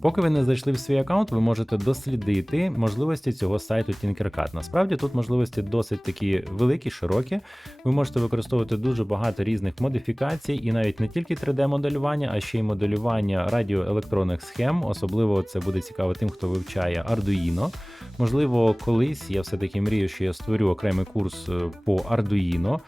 Поки ви не зайшли в свій аккаунт, ви можете дослідити можливості цього сайту Tinkercad. Насправді тут можливості досить такі великі, широкі. Ви можете використовувати дуже багато різних модифікацій, і навіть не тільки 3D-моделювання, а ще й моделювання радіоелектронних схем. Особливо це буде цікаво тим, хто вивчає Arduino. Можливо, колись я все-таки мрію, що я створю окремий курс е, по Arduino.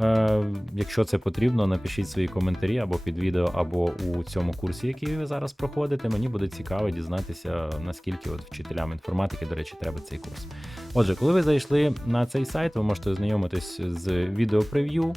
Е, Якщо це потрібно, напишіть свої коментарі або під відео, або у цьому курсі, який ви зараз проходите. Мені буде цікаво дізнатися, наскільки от вчителям інформатики, до речі, треба цей курс. Отже, коли ви зайшли на цей сайт, ви можете ознайомитись з відеопрев'ю,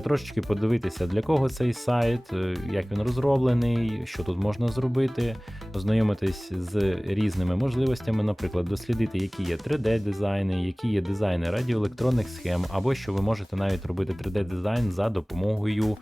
трошечки подивитися, для кого цей сайт, е, як він розроблений, що тут можна зробити, ознайомитись з різними можливостями, наприклад, дослідити, які є 3D-дизайни, які є дизайни радіоелектронних схем, або що ви можете навіть робити 3D-дизайн за допомогою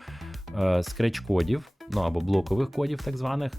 е, скреч-кодів, ну або блокових кодів, так званих.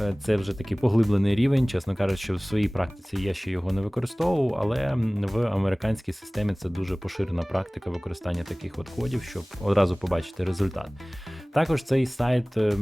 Е, Це вже такий поглиблений рівень, чесно кажучи, в своїй практиці я ще його не використовував, але в американській системі це дуже поширена практика використання таких от кодів, щоб одразу побачити результат. Також цей сайт е, е,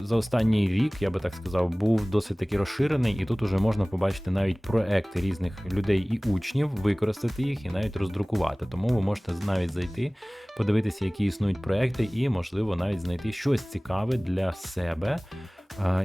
за останній рік, я би так сказав, був досить таки розширений, і тут уже можна побачити навіть проекти різних людей і учнів, використати їх і навіть роздрукувати. Тому ви можете навіть зайти, подивитися, які існують проекти, і можливо навіть знайти щось цікаве для себе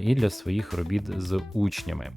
і для своїх робіт з учнями.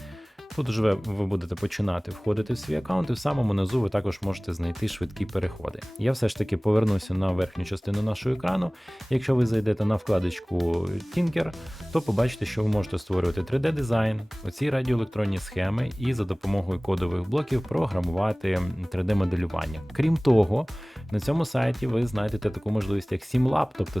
Тут вже ви- будете починати входити в свій аккаунт, і в самому низу ви також можете знайти швидкі переходи. Я все ж таки повернуся на верхню частину нашого екрану. Якщо ви зайдете на вкладочку Tinker, то побачите, що ви можете створювати 3D-дизайн, оці радіоелектронні схеми, і за допомогою кодових блоків програмувати 3D-моделювання. Крім того, на цьому сайті ви знайдете таку можливість, як SimLab, тобто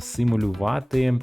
симулювати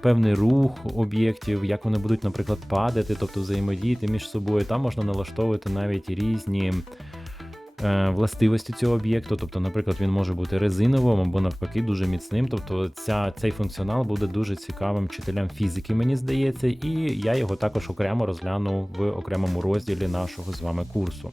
певний рух об'єктів, як вони будуть, наприклад, падати, тобто взаємодіяти між собою. Там можна налаштовувати навіть різні. Е, Властивості цього об'єкту, тобто, наприклад, він може бути резиновим або навпаки дуже міцним. Тобто, ця, цей функціонал буде дуже цікавим вчителям фізики, мені здається, і я його також окремо розгляну в окремому розділі нашого з вами курсу.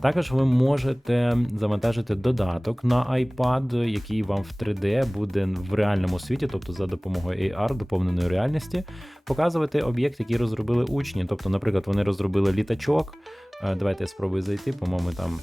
Також ви можете завантажити додаток на iPad, який вам в 3D буде в реальному світі, тобто за допомогою AR, доповненої реальності, показувати об'єкт, який розробили учні. Тобто, наприклад, вони розробили літачок. Е, Давайте я спробую зайти, по-моєму, там.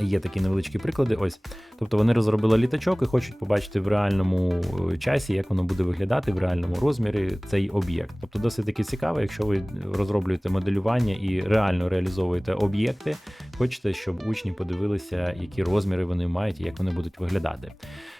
Є такі невеличкі приклади. Ось, тобто вони розробили літачок і хочуть побачити в реальному е, часі, як воно буде виглядати в реальному розмірі цей об'єкт. Тобто досить таки цікаво, якщо ви розроблюєте моделювання і реально реалізовуєте об'єкти, хочете, щоб учні подивилися, які розміри вони мають і як вони будуть виглядати.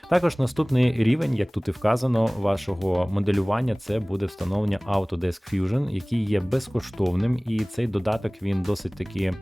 Також наступний рівень, як тут і вказано, вашого моделювання це буде встановлення Autodesk Fusion, який є безкоштовним, і цей додаток він досить таки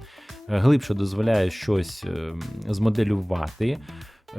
глибше дозволяє щось е, змоделювати.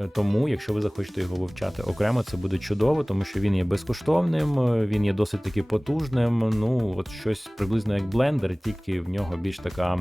Е, Тому, якщо ви захочете його вивчати окремо, це буде чудово, тому що він є безкоштовним, е, він є досить таки потужним. Ну, от щось приблизно як блендер, тільки в нього більш така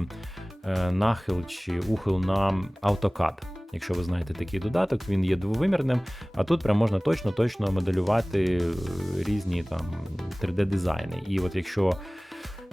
нахил чи ухил на AutoCAD. Якщо ви знаєте такий додаток, він є двовимірним, а тут прям можна точно-точно моделювати різні там 3D-дизайни. І от якщо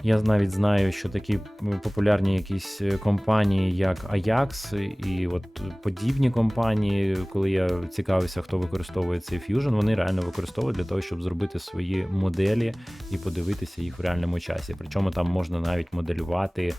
я навіть знаю, що такі популярні якісь е, компанії, як Ajax, і от подібні компанії, коли я цікавився, хто використовує цей Fusion, вони реально використовують для того, щоб зробити свої моделі і подивитися їх в реальному часі. Причому там можна навіть моделювати,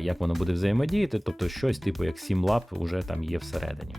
як воно буде взаємодіяти, тобто щось типу як SimLab вже там є всередині.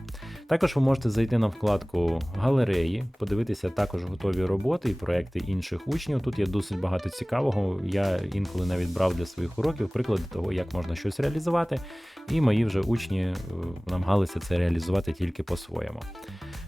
Також ви можете зайти на вкладку галереї, подивитися також готові роботи і проекти інших учнів. Тут є досить багато цікавого. Я інколи навіть брав для своїх уроків приклади того, як можна щось реалізувати, і мої вже учні е, намагалися це реалізувати тільки по-своєму.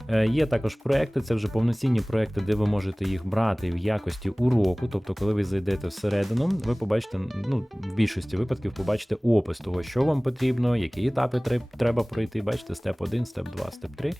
Е, Є також проекти, це вже повноцінні проекти, де ви можете їх брати в якості уроку. Тобто, коли ви зайдете всередину, ви побачите, ну, в більшості випадків побачите опис того, що вам потрібно, які етапи треба пройти. Бачите, степ 1, степ 2, степ 3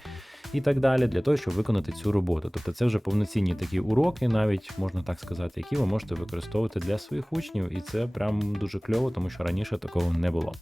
і так далі, для того, щоб виконати цю роботу. Тобто це вже повноцінні такі уроки, навіть можна так сказати, які ви можете використовувати для своїх учнів, і це прям дуже кльово, тому що раніше такого не було.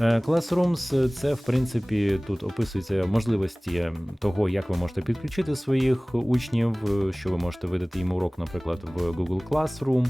Е, Classrooms – це в принципі тут описуються можливості того, як ви можете підключити своїх учнів, е, що ви можете видати їм урок, наприклад, в Google Classroom,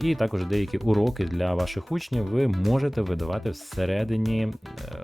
і також деякі уроки для ваших учнів ви можете видавати всередині е,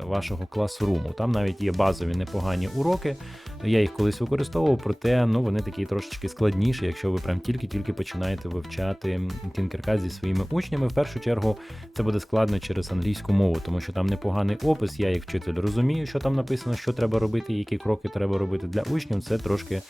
вашого класруму. Там навіть є базові непогані уроки, Я їх колись використовував, проте ну, вони такі трошечки складніші, якщо ви прям тільки-тільки починаєте вивчати Tinkercad зі своїми учнями. В першу чергу це буде складно через англійську мову, тому що там непоганий опис. Я як вчитель розумію, що там написано, що треба робити, які кроки треба робити для учнів. Це трошки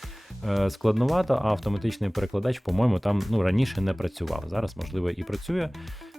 е, складновато, а автоматичний перекладач, по-моєму, там ну, раніше не працював. Зараз, можливо, і працює,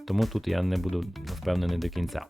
тому тут я не буду впевнений до кінця.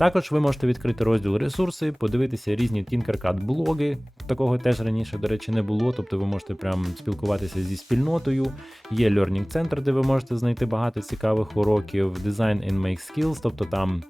Також ви можете відкрити розділ ресурси, подивитися різні Tinkercad блоги. Такого теж раніше, до речі, не було. Тобто ви можете прям спілкуватися зі спільнотою. Є Learning Center, де ви можете знайти багато цікавих уроків, Design and Make Skills, тобто там.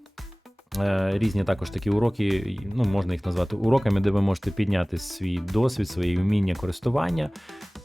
е, Різні також такі уроки, ну можна їх назвати уроками, де ви можете підняти свій досвід, свої вміння користування.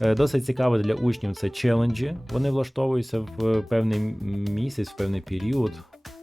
Е, Досить цікаво для учнів це челенджі. Вони влаштовуються в певний місяць, в певний період.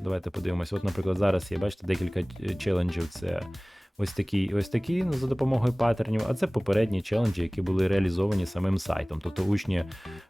Давайте подивимося. От, наприклад, зараз є, бачите, декілька е, челенджів. Це ось такі, ось такі ну, за допомогою паттернів, а це попередні челенджі, які були реалізовані самим сайтом. Тобто учні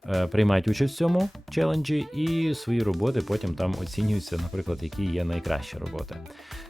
е, приймають участь в цьому челенджі і свої роботи потім там оцінюються, наприклад, які є найкращі роботи.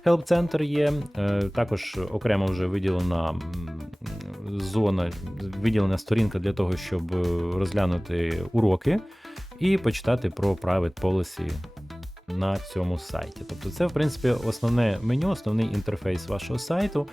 Center є, е, також окремо вже виділена зона, виділена сторінка для того, щоб е, розглянути уроки і почитати про private policy на цьому сайті. Тобто, це, в принципі, основне меню, основний інтерфейс вашого сайту.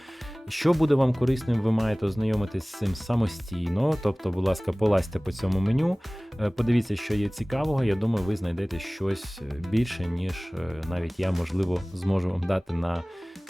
Що буде вам корисним, ви маєте ознайомитись з цим самостійно. Тобто, будь ласка, полазьте по цьому меню, е, подивіться, що є цікавого. Я думаю, ви знайдете щось е, більше, ніж е, навіть я, можливо, зможу вам дати на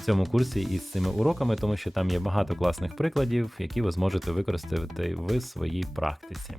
цьому курсі із цими уроками, тому що там є багато класних прикладів, які ви зможете використати в своїй практиці.